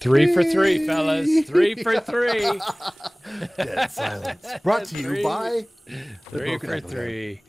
Three for three, fellas. Three for three. Dead silence. Brought to you Three. by the Three Broken for three.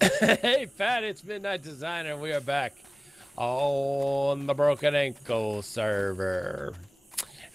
hey, Pat, it's Midnight Designer. We are back on the Broken Ankle server.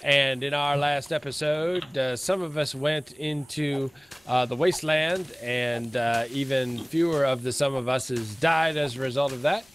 And in our last episode, uh, some of us went into uh, the wasteland, and uh, even fewer of the some of us has died as a result of that.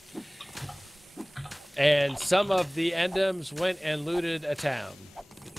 And some of the Endems went and looted a town.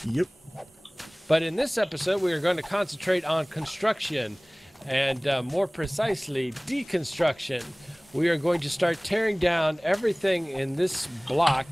Yep. But in this episode, we are going to concentrate on construction and uh, more precisely, deconstruction. We are going to start tearing down everything in this block,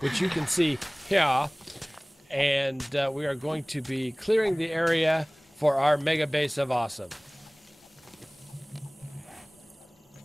which you can see here. And uh, we are going to be clearing the area for our mega base of awesome.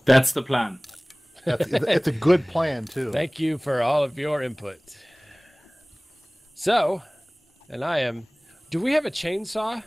That's the plan. That's, it's a good plan too. Thank you for all of your input. So, and I am. Do we have a chainsaw?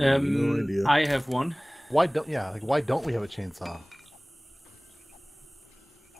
Um, no idea. I have one. Why don't yeah? Like why don't we have a chainsaw?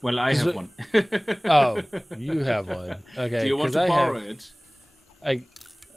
Well, I have it- one. Oh, you have one. Okay. Do you want to I borrow have, it? I,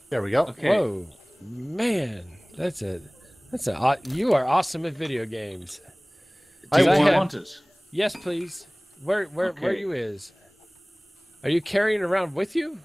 There we go. Okay. Whoa, man, that's it. That's a. You are awesome at video games. Do you I want, have- want it? Yes, please. Where where where you is? Are you carrying it around with you?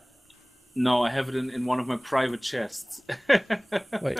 No, I have it in, in one of my private chests. Wait.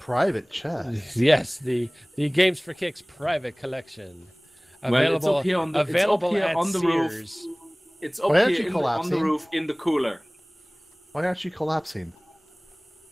Private chest. yes, the the Games4Kickz private collection. Well, it's Available up here on the- it's up available here at on the roof. Sears. It's up Why aren't here you in the, on the collapsing? roof in the cooler. Why aren't you collapsing?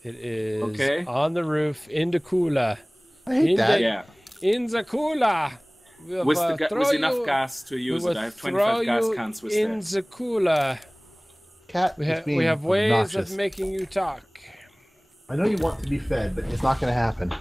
It is Okay. on the roof in the cooler. I hate In that. the- Yeah, In the cooler. We with, will the, ga- with enough you- gas to use it. I have 25 gas cans with in that. the cooler. Cat We is have being we have ways obnoxious. of making you talk. I know you want to be fed, but it's not going to happen.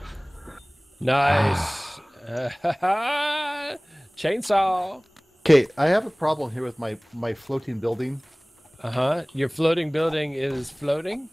Nice. Chainsaw. Okay, I have a problem here with my my floating building. Uh huh. Your floating building is floating.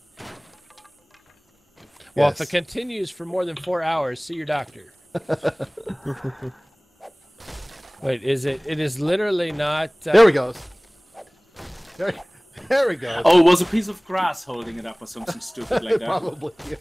Well, if it continues for more than four hours, see your doctor. Wait, is it? It is literally not. Uh, There we goes. There, there we go. Oh, it was a piece of grass holding it up or something stupid like that. Probably. Yeah.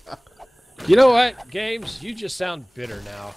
You know what, games? You just sound bitter now.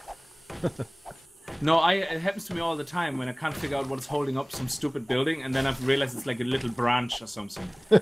No, I it happens to me all the time when I can't figure out what's holding up some stupid building, and then I've realized it's like a little branch or something.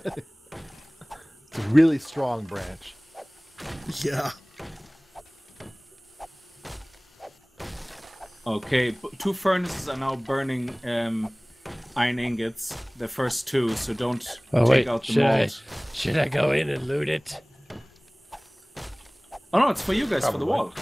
It's a really strong branch. Yeah. Okay, two furnaces are now burning um, iron ingots. The first two, so don't Oh take wait, out the should I? mold. Should I go in and loot it? Oh no, it's for you guys for the wall.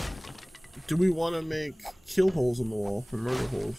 Do we want to make kill holes in the wall for murder holes?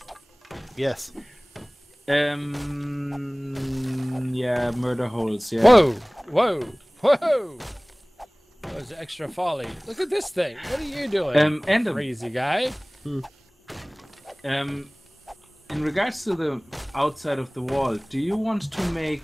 Yes. Um, yeah, murder holes. Yeah. Whoa, whoa, whoa! That was extra folly. Look at this thing. What are you doing? Um, and crazy guy. Um, in regards to the outside of the wall, do you want to make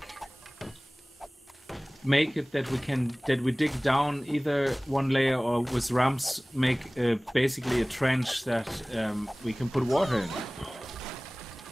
make it that we can that we dig down either one layer or with ramps make uh, basically a trench that um, we can put water in?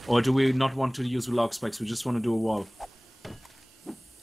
Or do we not want to use log spikes? We just want to do a wall.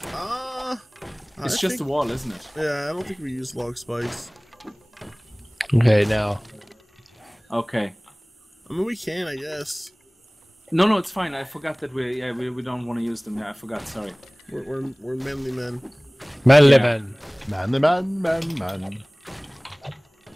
Uh, It's I just think, a wall, isn't it? Yeah, I don't think we use log spikes. Okay, now. Okay. I mean, we can, I guess. No, no, it's fine. I forgot that we yeah we, we don't want to use them. Yeah, I forgot. Sorry. We're, we're, we're manly men. Man Yeah. living. Man, man, man, man.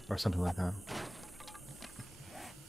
Or something like that.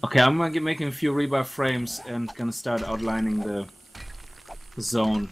Okay, I'm gonna get making a few rebar frames and gonna start outlining the zone.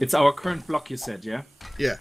It's our current block, you said, yeah? Yeah.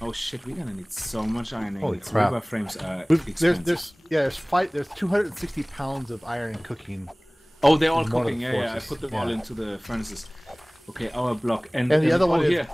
Oh shit, we're gonna need so much iron Holy crap. Rebar frames are expensive. There's, there's, yeah, there's five. There's 260 pounds of iron cooking, oh, they're all in one of cooking. the Yeah, yeah. I put them all into the furnaces. Okay, our block. And, and the other oh, one is here.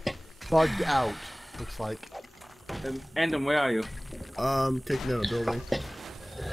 bugged out. Looks like. Um, Aendam, where are you? Um, taking down a building.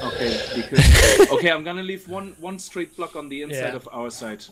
Okay, because okay, I'm gonna leave one one straight block on the inside Yeah. of our side,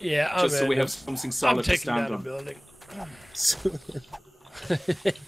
Yeah, I'm just so we have something I'm solid to taking stand down a on. building. That's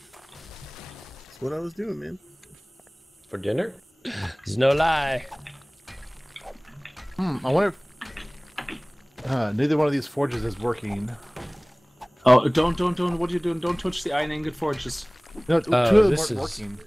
what I was doing, man. For dinner? There's no lie. Hmm, I wonder if uh, neither one of these forges is working. Oh, don't, don't, don't. What are you doing? Don't touch the iron ingot forges. No, two Oh, of them this weren't is- working.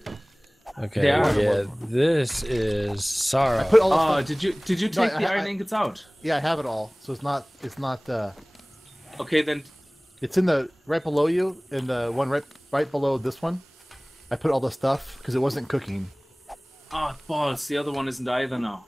Okay, They are. yeah, this is sorrow. I put all the Oh, stuff. did you did you take I- the I- iron ingots out? Yeah, I have it all. So it's not. It's not. uh Okay, then. It's in the right below you, in the one right right below this one. I put all the stuff because it wasn't cooking. Ah, oh, balls. The other one isn't either now.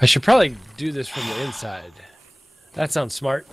I should probably do this from the inside. That sounds smart.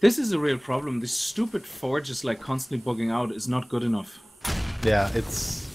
This is a real problem. This stupid forge is like constantly bugging out. Is not good enough. Yeah, it's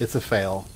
it's a fail.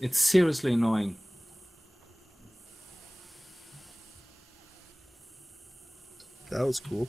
It's seriously annoying. That was cool.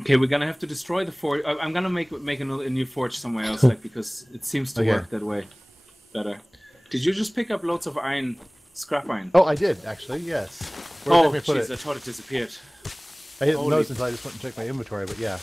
Okay, we're gonna have to destroy the forge. I- I'm gonna make make another, a new forge somewhere else, like because it seems to Okay. work that way better. Did you just pick up loads of iron, scrap iron? Oh, I did actually. Yes. Where oh, I jeez, I thought it disappeared. I didn't holy- notice until I just went and checked my inventory. But yeah.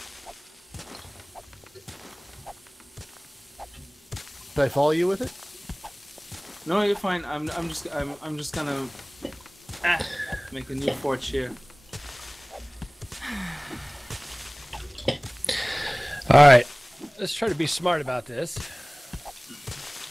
Did I follow you with it? No, you're fine. I'm I'm just I'm I'm just gonna ah, make a new forge here. All right, let's try to be smart about this.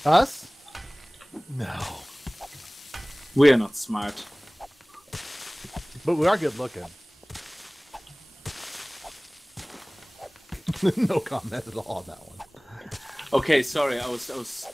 Us? No. We are not smart. But we are good looking. no comment at all on that one. Okay, sorry. I was I was.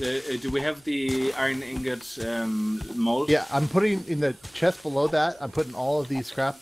Uh, uh, do we have the iron ingot um, mold? Yeah, I'm putting in the chest below that. I'm putting all of these scrap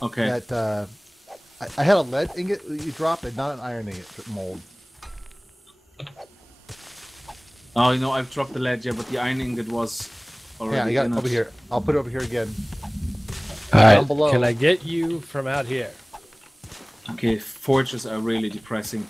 Okay. that uh, I, I had a lead ingot that you dropped and not an iron ingot mold. Oh, you know, I've dropped the lead, yeah, but the iron ingot was already Yeah, I got it over here. I'll put it over here again. All Down right, below. can I get you from out here? Okay, forges are really depressing.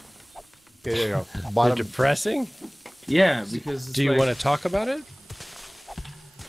Okay, there you go. They're Bottom. depressing. Yeah, because Do you want to talk about it?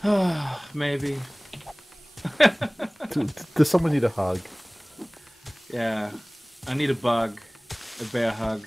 to? Maybe. Does someone need a hug? Yeah. I need a bug, a bear hug.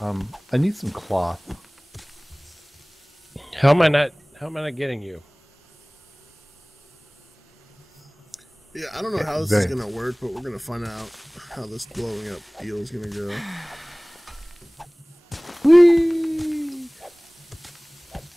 Um, I need some cloth. How am I not? How am I not getting you? Yeah, I don't know how this Very- is gonna work, but we're gonna find out how this blowing up deal is gonna go. Whee!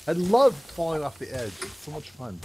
I love falling off the edge. It's so much fun.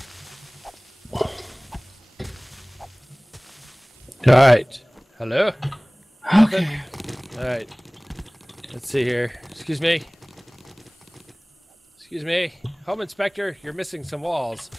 All right. Hello. Okay. All right. Let's see here. Excuse me. Excuse me. Home inspector, you're missing some walls.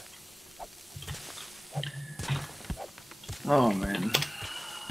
Oh, man.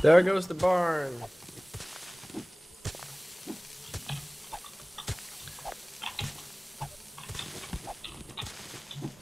There goes the barn.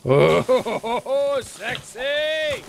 Oh, sexy!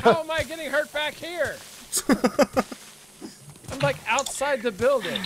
How am I getting hurt back here? I'm like outside the building.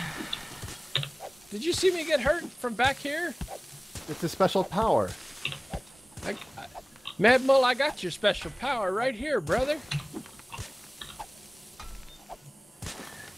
Did you see me get hurt from back here? It's a special power. I, I, Mad Mull, I got your special power right here, brother.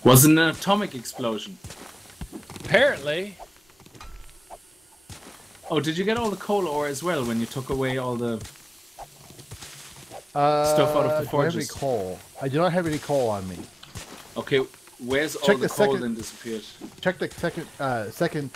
Was an atomic explosion. Apparently. Oh, did you get all the coal ore as well when you took away all the... Uh, Stuff out of the do I have any coal? I do not have any coal on me. Okay, where's all the, the coal second- then disappeared? Check the second uh, second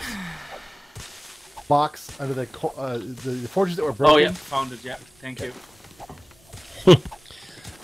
box under the uh, the, the forges that were broken. Oh, yeah, found it, yeah. Thank you.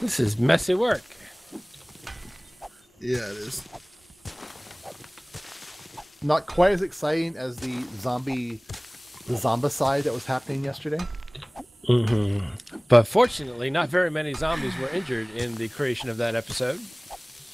This is messy work. Yeah, it is. Not quite as exciting as the zombie, the zombicide that was happening yesterday. But fortunately, not very many zombies were injured in the creation of that episode.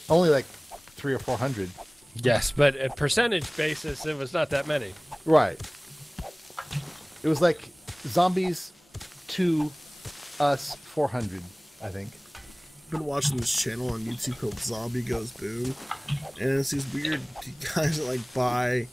Only like three or four hundred. Yes, but at percentage basis, it was not that many. Right. It was like zombies to us four hundred, I think. I've been watching this channel on YouTube called Zombie Goes Boom, and it's these weird guys that like buy.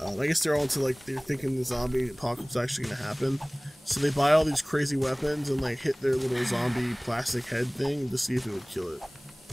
Uh, I guess they're all into like they're thinking the zombie apocalypse is actually gonna happen, so they buy all these crazy weapons and like hit their little zombie plastic head thing to see if it would kill it.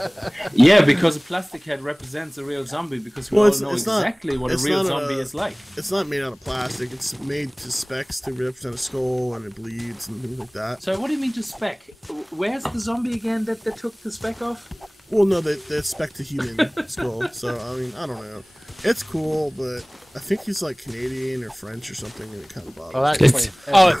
Yeah, because a plastic head represents a real zombie because we Well, all it's- know it's not- exactly what a real zombie a- is like. It's not made out of plastic. It's made to specs to represent a skull and it bleeds and things like that. So what do you mean to spec? Where's the zombie again that they took the spec off? Well, no, they, they spec to human skull. So I mean, I don't know. It's cool, but I think he's like Canadian or French or something, and it kind of bothers. Oh, that me. It's, oh, it's.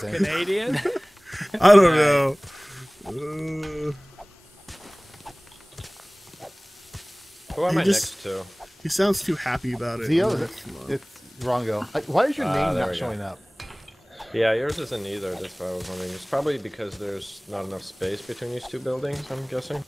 Canadian. I don't know. Uh, Who am I just- next to? he sounds too happy about it. Xeo, I'm like, it? come on. It's Rongo. I- Why is your Ah, name not showing up? Yeah, yours isn't either. That's what I was wondering. It's probably because there's not enough space between these two buildings. I'm guessing.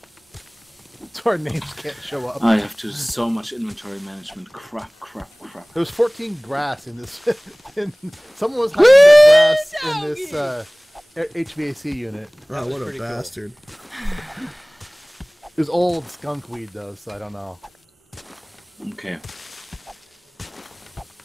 So our names can't show up. I have to do so much inventory management. Crap, crap, crap. There was 14 grass in this. in, someone was hiding the grass in this uh, HVAC unit. Wow, what a pretty cool. bastard. It was old skunk weed though, so I don't know. Okay.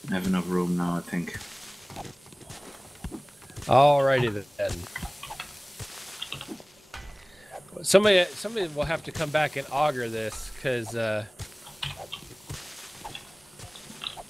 I have enough room now, I think. Alrighty then. Somebody, somebody will have to come back and auger this, cause uh,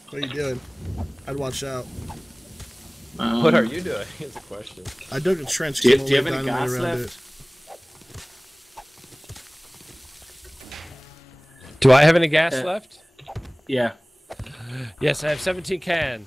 What are you doing? I'd watch out. Um, what are you doing? Is a question. I dug a trench. Do you, do you have any gas down around left? do I have any gas Uh, left? Yeah, Yes, I have 17 can.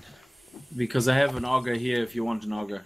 because I have an auger here if you want an auger.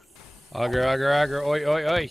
Auger, auger, auger, oi, oi, oi.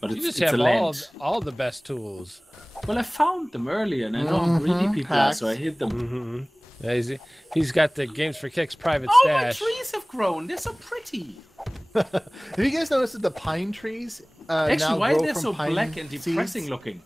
But You just it's have a all, lens. all the best tools. Well, I found them earlier, and I know how greedy Mhm, people are, so I hid them. Mm-hmm. Yeah, he's, he's got the Games4Kickz private Oh, my trees have grown. They're so pretty. Have you guys noticed that the pine trees uh, Actually, now why are they so black and seeds? depressing looking?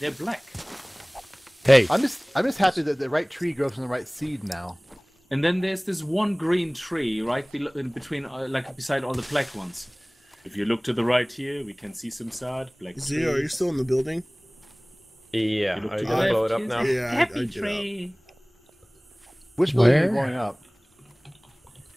They're black. Hey, I'm just I'm just happy that the right tree grows from the right seed now. And then there's this one green tree right belo- in between, uh, like beside all the black ones. If you look to the right here, we can see some sad black Xeo, are you trees. still in the building? Yeah. You look Are you gonna blow it up now? Yeah, Happy I'd get out. tree. Which building are you Where? going up?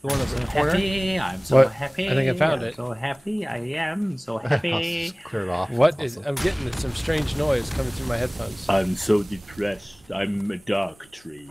The one that's in the corner. Happy, I'm so What? happy. I think I found I'm it. So happy, I am so happy. clear it off. what That's is? I'm getting some strange noise coming through my headphones. I'm so depressed. I'm a dark tree.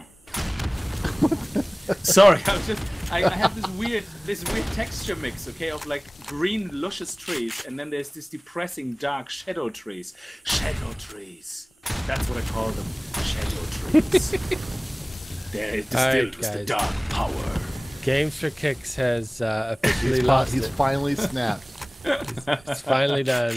Sorry, I was just I, I have this weird this weird texture mix, okay, of like green luscious trees, and then there's this depressing dark shadow trees. Shadow trees. That's what I call them. Shadow trees. They're distilled with the guys. dark power. Games4Kickz has uh, officially He's, fi- lost he's it. finally snapped. It's finally done.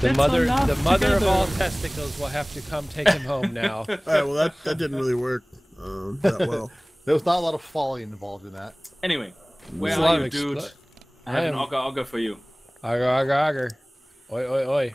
The Let's mother, the mother of all testicles will have to come take him home now. All right, well that that didn't really work um, that well. There was not a lot of folly involved in that. Anyway, where There's a lot are you, of dude? explo- I have I an am- auger auger for you. Auger, auger, auger. Oi, oi, oi.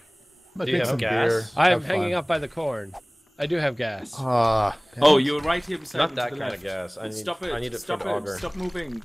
I'm Do you have some gas? beer. I am have hanging fun. up by the corn. I do have gas. Ah. Oh, you're right here beside Not me that to the kind left. of gas. I need. Stop it! I need it Stop for it! auger. Stop moving!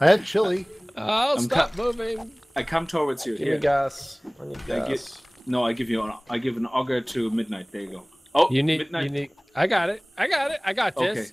I had chili. Oh, I'm stop moving. I come towards you. Give Here. me gas. I need I get- gas. No, I give you an I give an auger to midnight. There you go. Oh, You need, midnight. you need. I got it. I got it. I got this. Okay.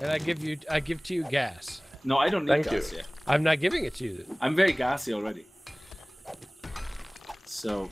And I give you, I give to you gas. No, I don't need Thank gas you. yet. I'm not giving it to you. I'm very gassy already. So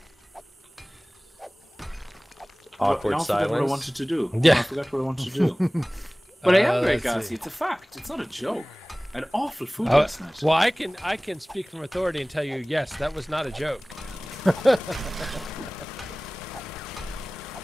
Awkward now I forgot what I wanted to do. Yeah. I forgot what I wanted to do. but I Uh, am very let's see. gassy. It's a fact. It's not a joke. An awful food Oh, last night. well, I can, I can speak from authority and tell you, yes, that was not a joke.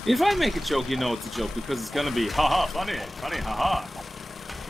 If I make a joke, you know it's a joke because it's gonna be haha funny, funny haha.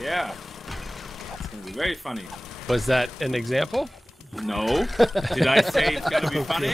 Yeah. It's gonna be very funny. Was that an example? No. Did I say it's gonna be oh, funny?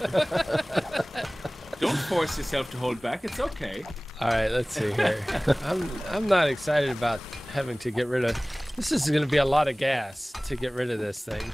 Don't force yourself to hold back. It's okay. All right, let's see here. I'm, I'm not excited about having to get rid of. This is going to be a lot of gas to get rid of this thing.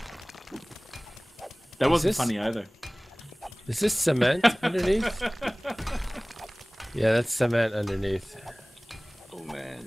That wasn't this- funny either. Is this cement underneath? Yeah, that's cement underneath. Oh man.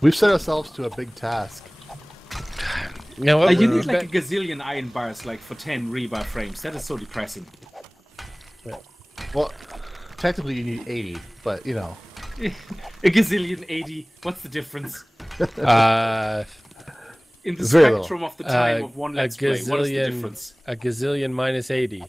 We've set ourselves to a big task. You know what? Uh, you need like a gazillion iron bars, like for 10 rebar frames. That is so depressing. Well, technically you need 80, but you know. A gazillion 80. What's the difference? uh, in the Very little. spectrum of the time Uh, of one a let's play, what is the difference? a gazillion minus 80.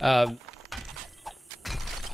Um,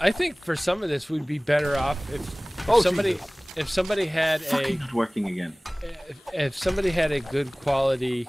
I think for some of this, we'd be better off if, if Oh, somebody Jesus. if somebody had Fucking a not working again. if, if somebody had a good quality,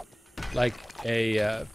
like a uh,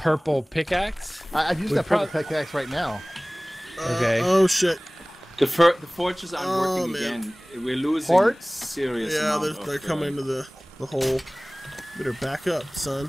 purple pickaxe. I, I've used that purple pickaxe right now. Okay. Oh shit. The fir- the forges aren't Oh, working man. again. We're losing Fort? serious. Yeah, they're, of, they're uh, coming to the the hole. Better back up, son.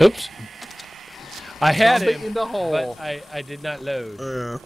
Oops. I had Zombie him, in the hole. but I, I did not load. Oh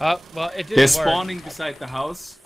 Uh, well, it didn't They're work. spawning beside the house.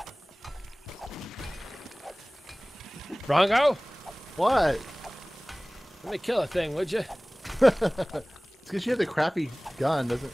Rongo, What? let me kill a thing, would you? It's because you have the crappy gun, doesn't?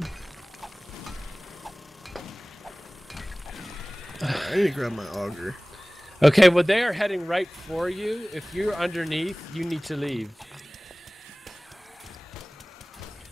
yeah. I need to grab my auger. Okay, well, they are heading right for you. If you're underneath, you need to leave.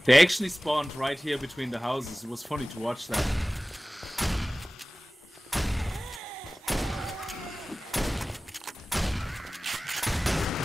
They actually spawned right here between the houses. It was funny to watch that.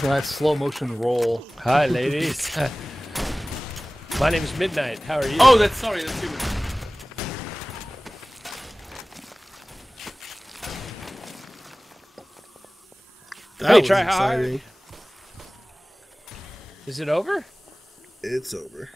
Nice slow motion roll. Hi, ladies. My name is Midnight. How are you? Oh, that's sorry. That's human. That Hey, was try hard. is it over? It's over.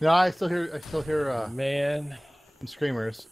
No, I still hear. I still hear uh, Man, some screamers.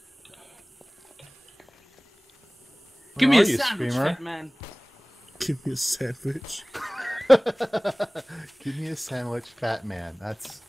Give Where me a you, sandwich, screamer? fat man. Give me a sandwich. Give me a sandwich, fat man. That's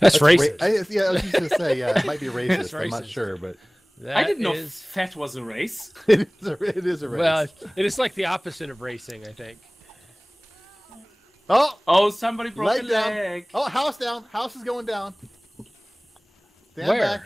that's, ra- racist. I, yeah, I was just gonna say, yeah, it might be It's racist. I'm not sure, but That I didn't know is- fat was a race. it is a, it is a race. Well, it is like the opposite of racing, I think. oh, Oh, somebody broke light a down. leg. Oh, house down. House is going down. Stand Where? back.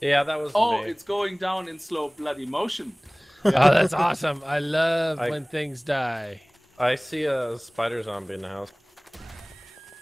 Yeah, that was Oh, me. it's going down in slow bloody motion. Oh, that's awesome. I love I- when things die. I see a spider zombie in the house.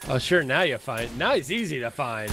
Oh, sure. Now you find. Now he's easy to find.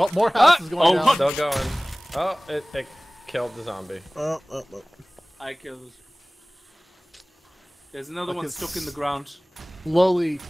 Oh, more houses ah! going oh, down. what? Still going. Oh, it, it killed the zombie. Oh, oh, oh. I killed. There's another Look, one stuck in the ground. Slowly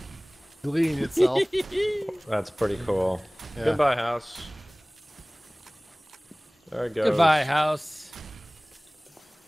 deleting itself. That's pretty cool. Yeah. Goodbye, house. There it goes. Goodbye, house.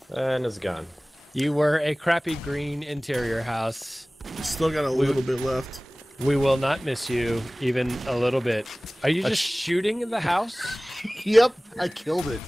And it's gone. You were a crappy green interior house. Still got a little bit left. We will not miss you even a little bit. Are you just shooting in the house? yep, I killed it,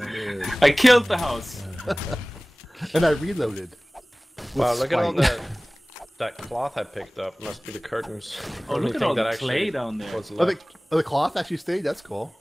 I killed the house. and I reloaded. Wow, look at all spite. that that cloth I picked up. Must be the curtains. Oh, Only look at all that the clay down there. was Oh, the, oh, the cloth actually stayed. That's cool.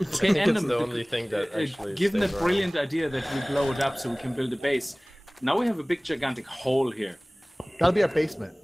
Okay, It's Enderman, the only thing that uh, actually. given stays the around. brilliant idea that we blow it up so we can build a base, now we have a big gigantic hole here. That'll be our basement.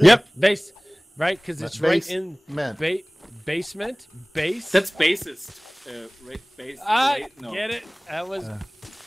Yep. Base. Right? Because it's right in man. ba- basement. Base. That's basest. Uh, ra- base. Ah, ra- no. get it? That was.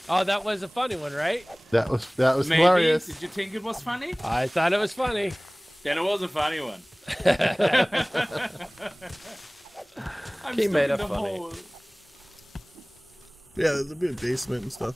Oh, that was a funny one, right? That was that was Maybe. hilarious. Did you think it was funny? I thought it was funny. Then it was a funny one. I'm He made in it funny. hole. Yeah, there'll be a basement and stuff.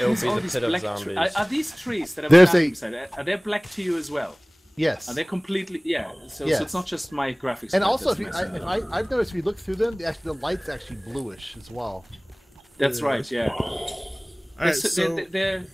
It will be the these pit of black zombies. tre- Are, are these trees that are There's standing a- beside, are- are they black to you as well? Yes. Are they completely? Yeah. So, Yes. so it's not just my graphics. and also, if you, I, if I, I've noticed if you look through them, the, actually, the light's actually bluish as well. that's right. Yeah. All right, They're- so they're, they're-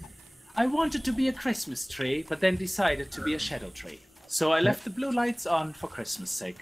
I wanted to be a Christmas tree, but then decided to be a shadow tree. So I left the blue lights on for Christmas sake.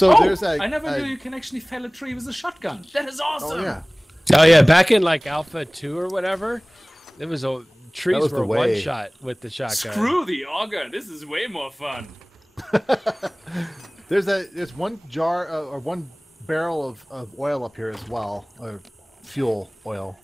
So oh, there's a. I never a- knew you can actually fell a tree with a shotgun. That is oh, awesome. Oh yeah. Oh yeah, back in like Alpha Two or whatever, it was a trees was the were one shot with the shotgun. Screw the auger. This is way more fun. There's a there's one jar uh, or one barrel of, of oil up here as well, or fuel oil.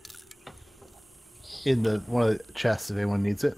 In the one of the chests if anyone needs it.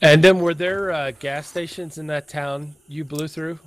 And then were there uh, gas stations in that town you blew through?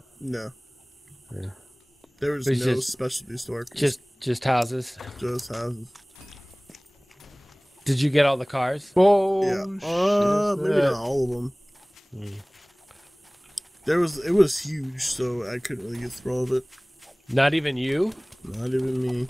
no. There was It's no just- specialty store. Just just houses. just houses. Did you get all the cars? Oh, yeah. Uh, maybe not all of them. There was it was huge, so I couldn't really get through all of it. Not even you? Not even me.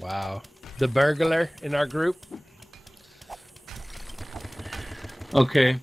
Wow. The burglar in our group? Okay.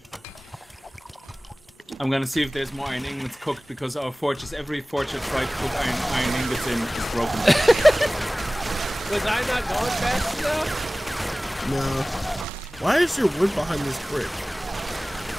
I'm gonna see if there's more iron ingots cooked because our fortress, every fortress I tried to put iron, iron ingots in is broken. Was I not going fast enough? No. Why is there wood behind this brick?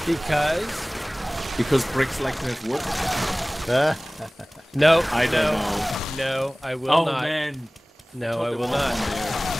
Because. because bricks like to have wood. Ah, No, I don't no, know. no, I will oh not. Oh man. No, Thought I will was not. one there.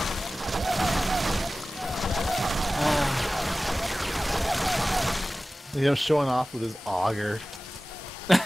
You know, showing off with his auger. oh,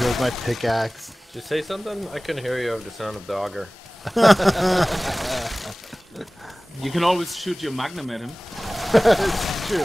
here's my pickaxe. Did you say something? I couldn't hear you over the sound of the auger. You can always shoot your magnum at him. It's true.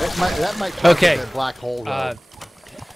that might that might count Okay. as a black hole though. Uh,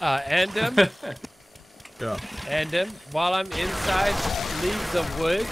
uh, Aendam, Yeah. Aendam, while I'm inside leaves of wood,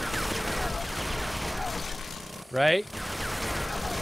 right?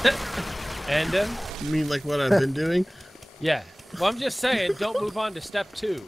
Aendam, um, You mean like what I've been doing? yeah. Well, I'm just saying, don't move on to step two.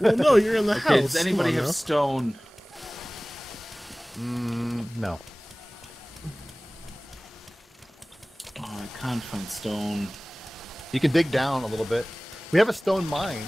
Well, no, you're in the Okay, house. does anybody have now. stone? Mm, no. Oh, I can't find stone. You can dig down a little bit. We have a stone mine.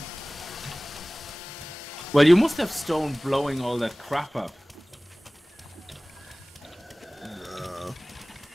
Well, you must have stone blowing all that crap up.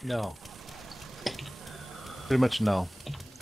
No. Pretty much no.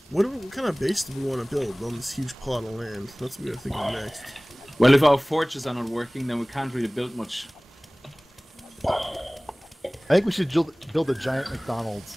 What, what kind of base do we want to build on this huge plot of land? That's what we gotta think of next. Well, if our forges are not working, then we can't really build much. I think we should build, build a giant McDonald's.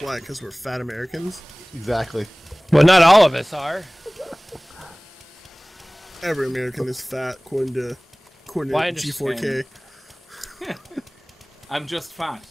Why? Because we're fat Americans? Exactly. Well, not all of us are. Every American is fat, according to according Well, I to G4K. I'm just fat.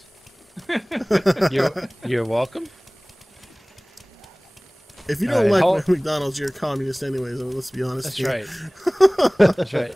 You're, you're welcome. If you don't right, like hold- McDonald's, you're a communist anyways. I mean, let's be honest. That's here. right. That's right.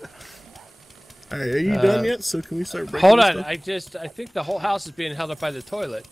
All right, are you Uh, done yet? So can we start breaking Hold on. stuff? I just, I think the whole house is being held up by the toilet.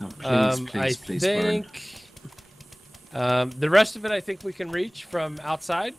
Oh, please, um, please, I please think um, the rest of it I think we can reach from outside.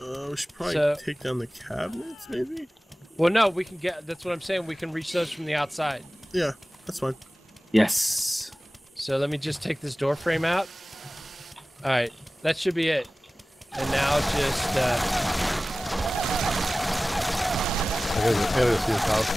Uh, we should probably So- take down the cabinets, maybe. Well, no, we can get. That's what I'm saying. We can reach those from the outside. Yeah, that's fine. Yes. So let me just take this door frame out. All right, that should be it. And now just uh, I gotta, go- I gotta go see this house.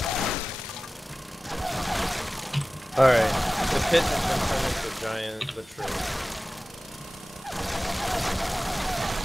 Alright, the pit has been turned into a giant latrine.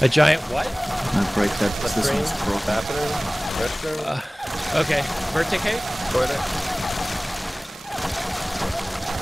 a giant what? I'll break that. This Latrine? one's broken. Bathroom? Restroom? Okay, verticate. toilet?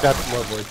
That's lovely.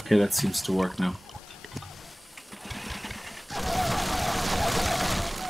Okay, that seems to work now.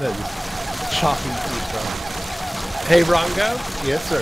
That is chopping through stuff. Hey, Rongo, Yes, sir.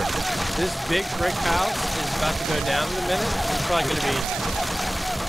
this big brick house is about to go down in a minute. It's probably going to be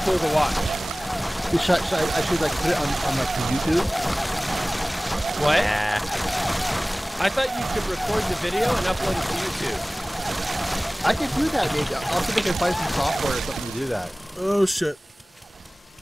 cool to watch. Should, should I, I should like put it on, on like YouTube. What? I thought you could record the video and upload it to YouTube. I could do that maybe. I'll see if I can find some software or something to do that. Oh shit!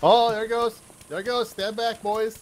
Oh, there it goes. There it goes. Stand back, boys.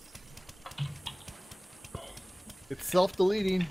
It's self-deleting.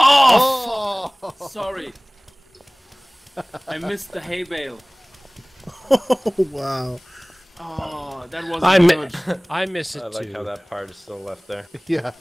Oh, Oh! sorry. I missed the hay bale. Oh wow! Oh, that wasn't I mi- good. I miss it too. I like too. how that part is still left there. yeah.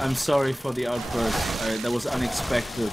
I'm sorry for the outburst. Uh, that was unexpected.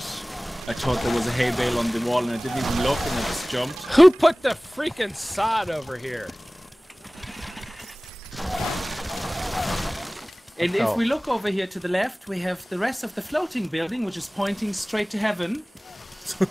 I thought there was a hay bale on the wall and I didn't even look and I just jumped. Who put the freaking sod over here? And Oh. if we look over here to the left, we have the rest of the floating building, which is pointing straight to heaven.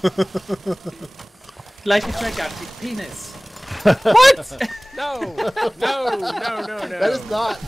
like a gigantic penis. What? no, no, no, no, no. That is not.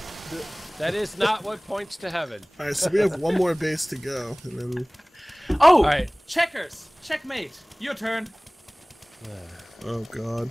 That is not what points to heaven. All right, so we have one more base to go, and then Oh! All right. Checkers! Checkmate! Your turn! oh god,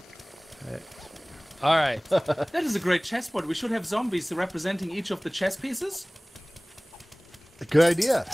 All right. That is a great chessboard. We should have zombies representing each of the chess pieces. Good idea.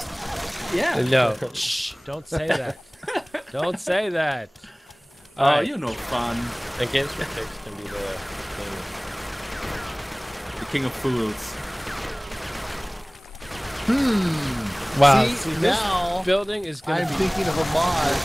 Yeah. No. Shh. Don't say that. Don't say that. Oh, Alright. you know fun. And games for pigs can be the thing. The king of fools. Hmm. Wow. See, See, this now building is going to be... I'm thinking of a mod.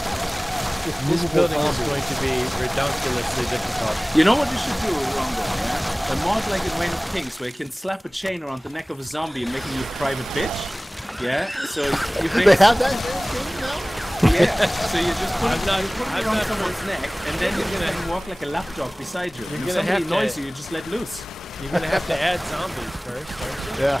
This movable building is going to be ridiculously difficult. You know what you should do, Rumble, yeah? A mod like in Reign of Kings, where you can slap a chain around the neck of a zombie and making you a private bitch. Yeah? So you They have that game now? Yeah. So you just put I'm it, not- you put it I'm around someone's neck, and then you're gonna- gonna walk like a lapdog beside you. And if gonna have to- annoys you, you just let loose. You're going to have to add zombies first, aren't you? Yeah.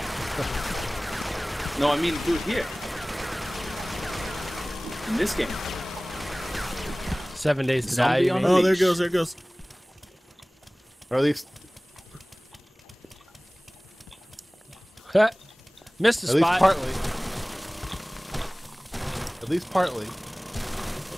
No, I mean do it here. In this game. Seven days to Zombie die. you on mean? Oh, there it goes. There it goes. Or at least, Huh. Missed a at least spot. partly. At least partly.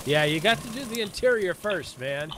Yeah, you got to do the interior first, man.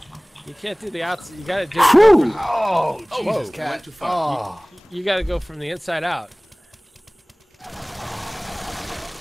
You can't do the outside. You got to do. It Oh, Oh, Jesus, I cat. too far. Oh, you ah. got to go from the inside out.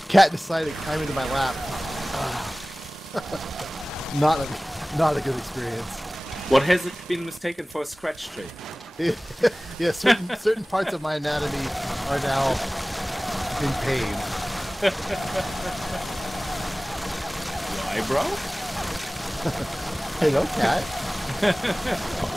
cat decided to climb into my lap. not a, not a good experience. What has it been mistaken for a scratch tree? yeah, certain certain parts of my anatomy are now in pain. Why, bro? Hey, no, cat.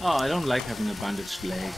Oh, I don't like having a bandaged leg.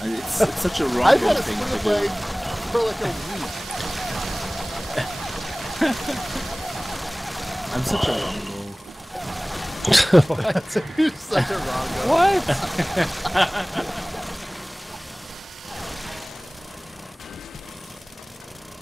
It's, it's such a wrong I've had a thing to do. leg for like a week. I'm such a wrong You're such a wrong. What?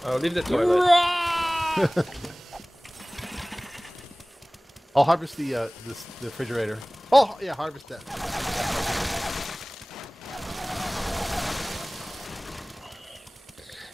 Oh, leave the toilet. I'll harvest the uh, this the refrigerator. Oh yeah, harvest that.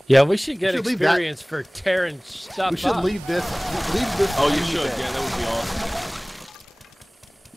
Yeah, we should get should experience for tearing stuff We should up. leave this. Leave this. Oh, you should. bit. Yeah, that would be awesome.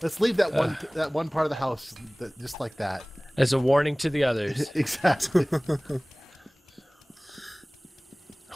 Let's leave that one that one part of the house that, just like that. as a warning to the others. exactly.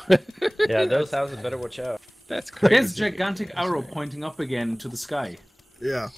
Yeah, those houses better watch out. That's crazy. There's a gigantic arrow pointing up again to the sky. Yeah.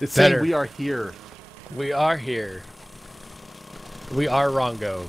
It's Better. saying we are here. We are here. We are Rongo.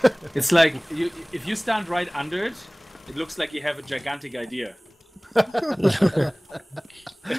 It's like you, if you stand right under it, it looks like you have a gigantic idea.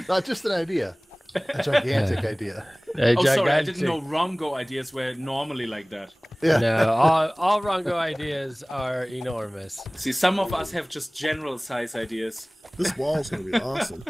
Not just an idea. A gigantic idea. A Oh, sorry, I didn't know Rongo ideas were normally like that. Yeah. No, all, all Rongo ideas are enormous. See, some of us have just general size ideas. This wall's gonna be awesome.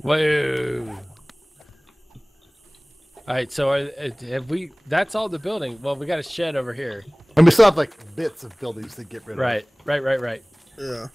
Whoa. All right, so are, uh, have we? That's all the building. Well, we got a shed over here. And we still have like bits of buildings to get rid of. Right, right, right, right. Yeah.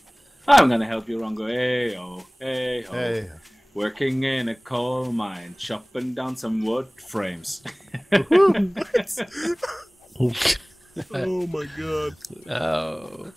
I'm gonna help you, Rongo. Hey oh, hey of. oh. Hey. Working in a coal mine, chopping down some wood frames. Oh my god. Oh,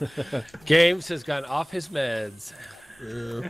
Games has gone off his meds. Yeah.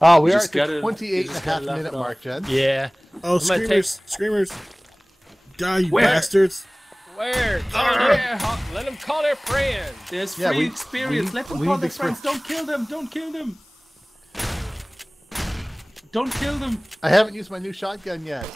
Oh, we You are just at the gotta- 28 and a half minute it mark, Jen. Yeah. Oh, I'm gonna screamers! Screamers! Die, you Where? bastards! Where? Yeah, let them call their friends. There's Yeah, free we- experience. we- Let them call their experience. friends. Don't kill them. Don't kill them. Don't kill them. I haven't used my new shotgun yet.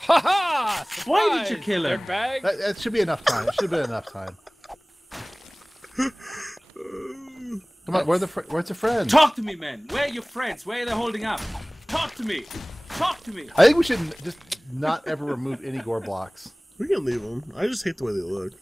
Ha ha! Why did you Surprise! kill Their him? bag. That, that should be enough time. It should have been enough time. Come on, where the fr- where's the friends? Talk to me, man. Where are your friends? Where are they holding up? Talk to me. Talk to me. I think we should just not ever remove any gore blocks. We can leave them. I just hate the way they look.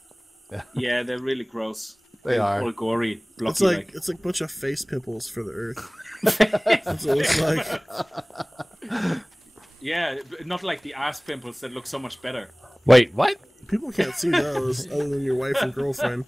Yeah, they're really gross. They are. All gory, blocky It's like like. it's like a bunch of face pimples for the earth. That's what it looks like. Yeah, not like the ass pimples that look so much better. Wait, what? People can't see those other than your wife and girlfriend.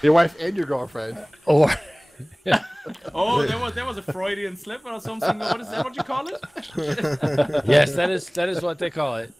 Your wife and your girlfriend. Or Oh, there was there was a Freudian slip or something. What is that? What you call it? yes, that is that is what they call it.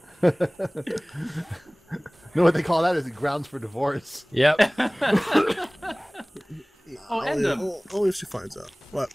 Know what they call that? Is grounds for divorce. Yep. Oh, Only, Aendam, o- only if she finds out. What?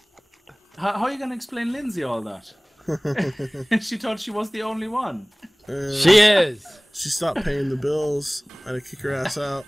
how, how are you gonna explain Lindsay all that? she thought she was the only one. Uh, she is. She stopped paying the bills. I had to kick her ass out.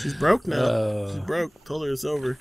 She's broke now. Oh. She's broke. Told her it's over.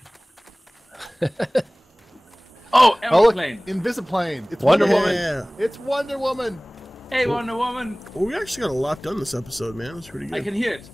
Oh, Oh, look, aeroplane. Invisiplane. It's Wonder Wonder, Woman. Woman. It's Wonder Woman. Hey, Wonder Woman. Well, we actually got a lot done this episode, man. It's pretty good. I can hear it.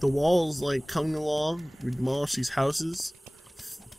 The walls like coming along. We demolish these houses.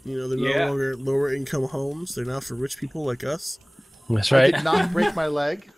You know, they're Yeah. no longer lower income homes. They're now for rich people like us. That's right. I right. did not break my leg.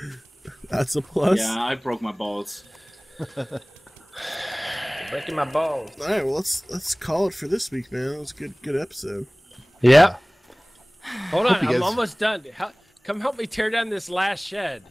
That's a plus. Yeah, I broke my balls. Breaking my balls. All right, well let's let's call it for this week, man. It was a good good episode. Yeah. Hold on, I'm guys- almost done. Hel- come help me tear down this last shed.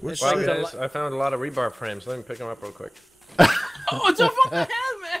Which Wow, like the guys, I found a lot of rebar frames. Let me pick them up real quick. Oh, it's what the hell, man?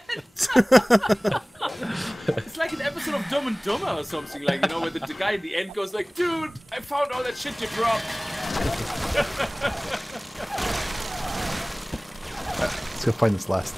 it's like an episode of Dumb and Dumber or something, like you know, where the, the guy at the end goes like, "Dude, I found all that shit you dropped." Let's go find this last.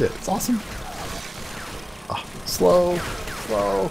Yeah, It's awesome. Ah, slow, slow.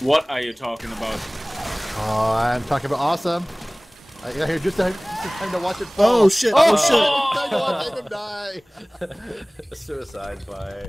What are you talking about? Oh, I'm talking about awesome. I got here just in just time to watch it fall. Oh shit! Oh, shit! Time to watch him die. Suicide by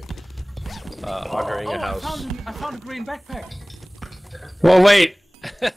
uh, augering Oh, a I house. found, a, I found a green backpack. Well, wait.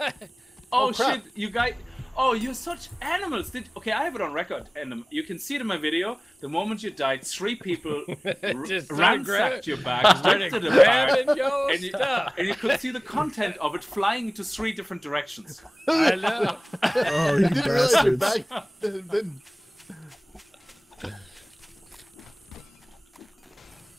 Oh, crap. shit, you guys. Oh, you're such animals. Did okay? I have it on record, and um, you can see it in my video. The moment you died, three people r- Just ransacked your bag, Started ripped it apart, your and you, stuff. and you could see the content of it flying into three different directions. I know. Oh, you Didn't realize your bag had been.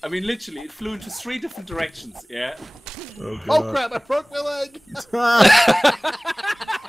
I mean, literally, it flew into three different directions. Yeah. Oh, Oh crap! I broke my leg.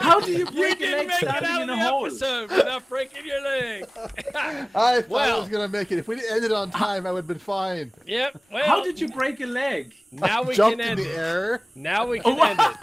How do you You break a didn't leg standing in a the hole? episode without breaking your leg. I thought I was gonna make it. If we didn't on time, I would have been fine. Yep. Well, How did you break a leg? Now we Jumped can in end the it. air. Now we Oh, can end it.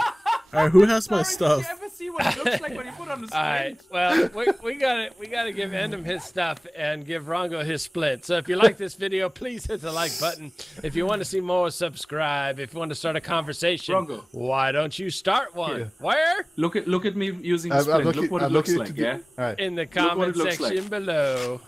All right, who has my Sorry, stuff? Did you ever see what it looks like when you put on the All right. Well, we, we gotta we gotta give Aendam his stuff and give Rongo his split. So if you like this video, please hit the like button. If you want to see more, subscribe. If you want to start a conversation, Rongo. why don't you start one? Where? Look at look at me using the I'm- I'm looking- look what I'm it looks looking like. to do- Yeah. All right. In the Look comment section like. below.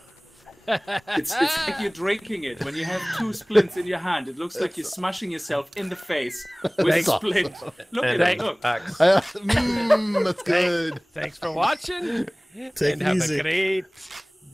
It's, it's like you're drinking it. When you have two splints in your hand, it looks like you're smashing yourself in the face with a Thanks. splint. Look at it. Look. axe. Uh, mm, that's good. Thanks for watching Take and it have easy. a great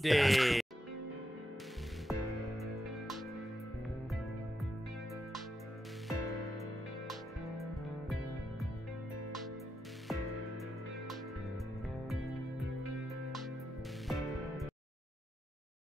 day.